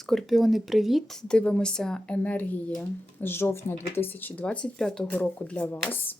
Скорпіони, привіт! Дивимося енергії з жовтня 2025 року для вас.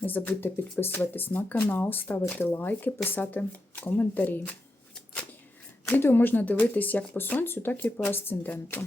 Не забудьте підписуватись на канал, ставити лайки, писати коментарі. Відео можна дивитись як по сонцю, так і по асценденту.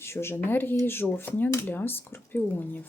Що ж, енергії жовтня для скорпіонів.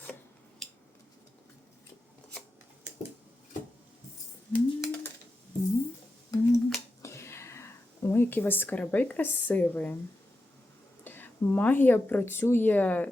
Який у вас скарабей красивий. Магія працює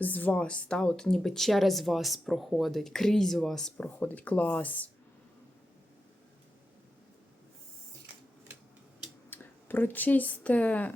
з вас, та, от ніби через вас проходить, крізь вас проходить. Клас. Прочисте.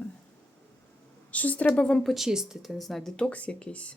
Щось треба вам почистити, не знаю, детокс якийсь.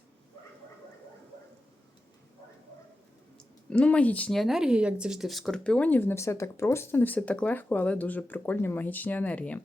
Ну, магічні енергії, як завжди, в скорпіонів, не все так просто, не все так легко, але дуже прикольні магічні енергії.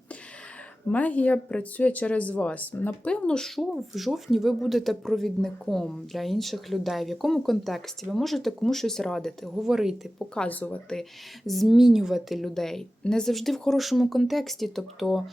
Магія працює через вас. Напевно, що в жовтні ви будете провідником для інших людей. В якому контексті ви можете комусь щось радити, говорити, показувати, змінювати людей. Не завжди в хорошому контексті. Тобто,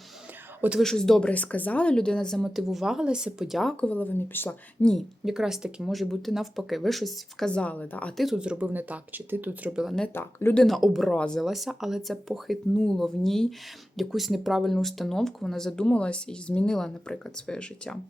от ви щось добре сказали, людина замотивувалася, подякувала вам і пішла. Ні, якраз таки може бути навпаки. Ви щось вказали, да? а ти тут зробив не так, чи ти тут зробила не так. Людина образилася, але це похитнуло в ній якусь неправильну установку. Вона задумалась і змінила, наприклад, своє життя.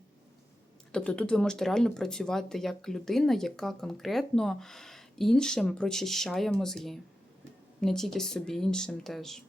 Тобто тут ви можете реально працювати як людина, яка конкретно іншим прочищає мозги. Не тільки собі, іншим теж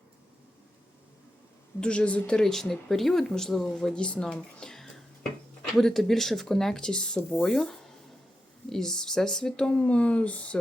дуже езотеричний період, можливо, ви дійсно будете більше в конекті з собою, із Всесвітом, з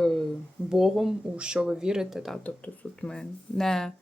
Богом, у що ви вірите. Та? Тобто тут ми не,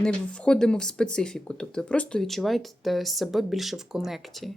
не входимо в специфіку, тобто просто відчуваєте себе більше в конекті.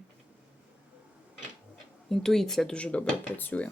Інтуїція дуже добре працює.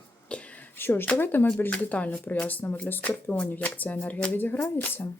Що ж, давайте ми більш детально прояснимо для скорпіонів, як ця енергія відіграється.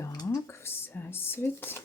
Так, Всесвіт.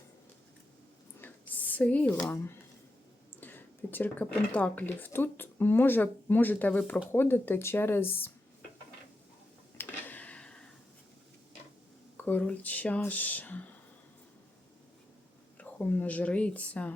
Сила. П'ятірка пентаклів. Тут може, можете ви проходити через король чаш, Верховна Жриця.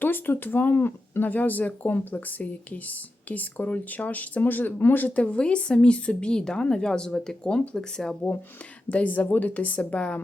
Хтось тут вам нав'язує комплекси якісь, якийсь король чаш. Це може, можете ви самі собі да, нав'язувати комплекси або десь заводити себе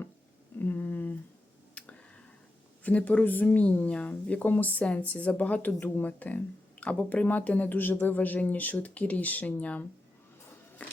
в непорозуміння, в якому сенсі, забагато думати, або приймати не дуже виважені, швидкі рішення.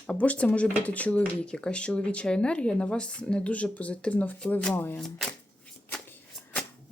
Або ж це може бути чоловік, якась чоловіча енергія на вас не дуже позитивно впливає.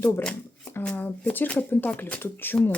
Добре, п'ятірка пентаклів тут чому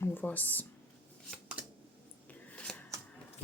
у вас?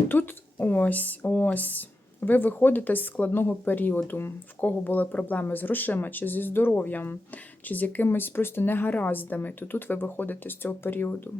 Тут ось, ось. Ви виходите з складного періоду, в кого були проблеми з грошима, чи зі здоров'ям, чи з якимись просто негараздами, то тут ви виходите з цього періоду.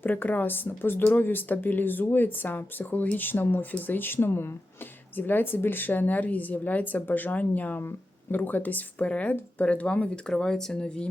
Прекрасно. По здоров'ю стабілізується, психологічному, фізичному. З'являється більше енергії, з'являється бажання рухатись вперед. Перед вами відкриваються нові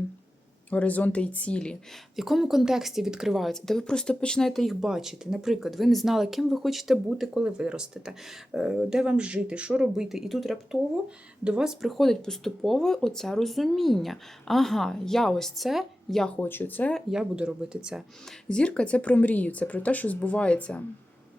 горизонти і цілі. В якому контексті відкриваються? Де ви просто починаєте їх бачити. Наприклад, ви не знали, ким ви хочете бути, коли виростете, е, де вам жити, що робити. І тут раптово до вас приходить поступово оце розуміння. Ага, я ось це, я хочу це, я буду робити це. Зірка це про мрію, це про те, що збувається.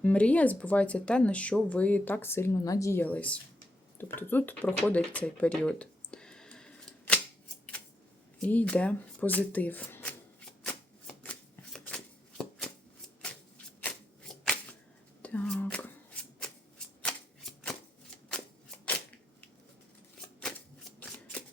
Мрія збувається те, на що ви так сильно надіялись. Тобто тут проходить цей період. І йде позитив. Так.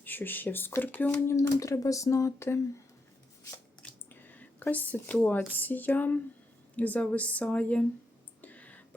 Що ще в скорпіонів нам треба знати? Якась ситуація зависає,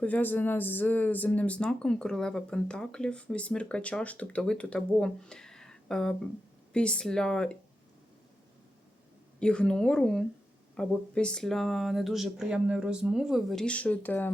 пов'язана з земним знаком королева Пентаклів, вісьмірка чаш, тобто ви тут або е, після ігнору, або після не дуже приємної розмови вирішуєте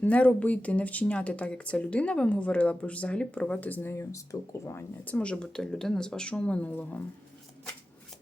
не робити, не вчиняти так, як ця людина вам говорила, або ж взагалі порвати з нею спілкування. Це може бути людина з вашого минулого.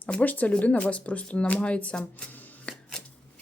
Або ж ця людина вас просто намагається.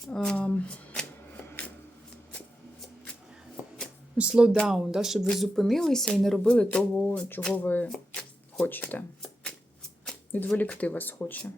ем, slow down, да, щоб ви зупинилися і не робили того, чого ви хочете. Відволікти вас хоче.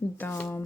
Да.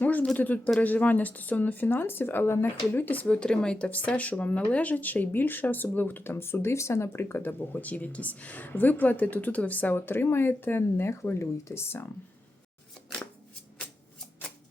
Можуть бути тут переживання стосовно фінансів, але не хвилюйтесь, ви отримаєте все, що вам належить, ще й більше, особливо хто там судився, наприклад, або хотів якісь виплати, то тут ви все отримаєте, не хвилюйтеся.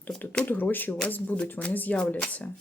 Тобто тут гроші у вас будуть, вони з'являться.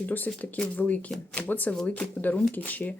Й досить такі великі. Або це великі подарунки, чи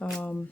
ем,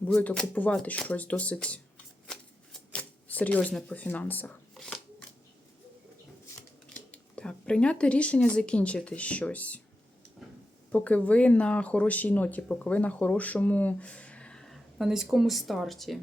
будете купувати щось досить серйозне по фінансах. Так, прийняти рішення закінчити щось. Поки ви на хорошій ноті, поки ви на хорошому, на низькому старті,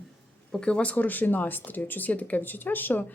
поки у вас хороший настрій. Щось є таке відчуття, що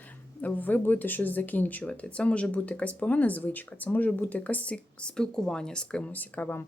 ви будете щось закінчувати. Це може бути якась погана звичка, це може бути якесь спілкування з кимось, яке вам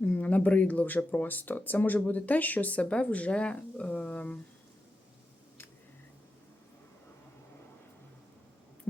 набридло вже просто. Це може бути те, що себе вже. Е,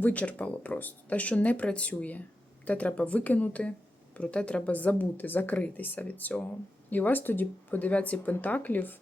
вичерпало просто. Те, що не працює. Те треба викинути, про те треба забути, закритися від цього. І у вас тоді по дев'ятці пентаклів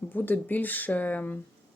буде більше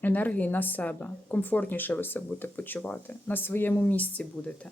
енергії на себе. Комфортніше ви себе будете почувати. На своєму місці будете.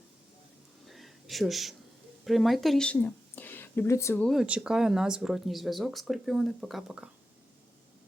Що ж, приймайте рішення. Люблю, цілую, чекаю на зворотній зв'язок, скорпіони. Пока-пока.